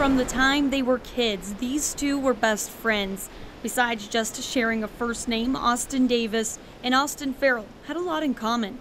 From the time they were kids, these two were best friends. Besides just sharing a first name, Austin Davis and Austin Farrell had a lot in common.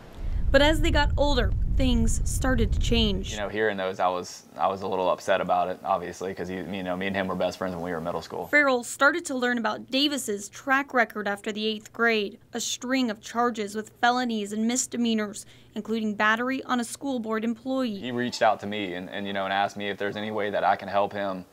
But as they got older, things started to change. You know, hearing those, I was I was a little upset about it, obviously, because you know me and him were best friends when we were in middle school. Farrell started to learn about Davis's track record after the eighth grade, a string of charges with felonies and misdemeanors, including battery on a school board employee. He reached out to me and, and you know and asked me if there's any way that I can help him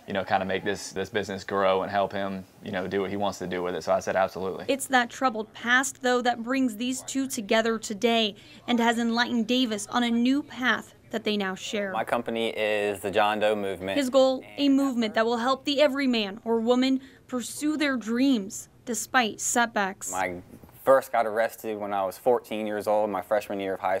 you know, kind of make this this business grow and help him, you know, do what he wants to do with it. So I said, absolutely. It's that troubled past, though, that brings these two together today and has enlightened Davis on a new path that they now share. My company is the Jon Doe Movement. His goal, a uh, movement that will help the everyman or woman pursue their dreams despite setbacks. I first got arrested when I was 14 years old, my freshman year of high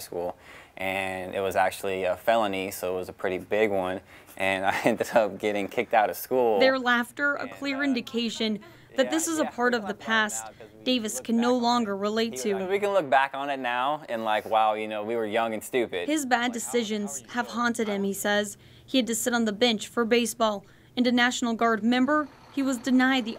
school, and it was actually a felony, so it was a pretty big one and I ended up getting kicked out of school. Their laughter, a clear uh, indication that yeah, this is a part of the past Davis can no longer relate to. We can look back on it now and like, wow, you know, we were young and stupid. His bad decisions have haunted him, he says. He had to sit on the bench for baseball, and a National Guard member, he was denied the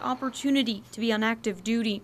opportunity to be on active duty.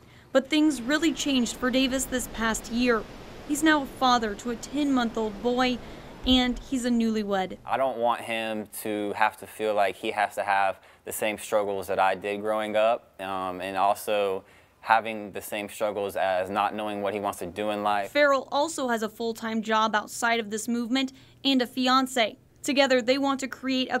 But things really changed for Davis this past year. He's now a father to a 10-month-old boy and he's a newlywed. I don't want him to have to feel like he has to have the same struggles that I did growing up, um, and also having the same struggles as not knowing what he wants to do in life. Farrell also has a full-time job outside of this movement and a fiance. Together, they want to create a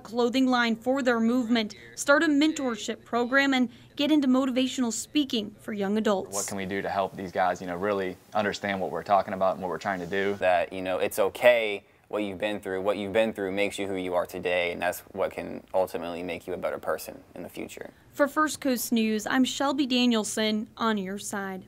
clothing line for their movement, start a mentorship program, and get into motivational speaking for young adults. What can we do to help these guys, you know, really understand what we're talking about and what we're trying to do? That, you know, it's okay what you've been through. What you've been through makes you who you are today, and that's what can ultimately make you a better person in the future. For First Coast News, I'm Shelby Danielson on your side.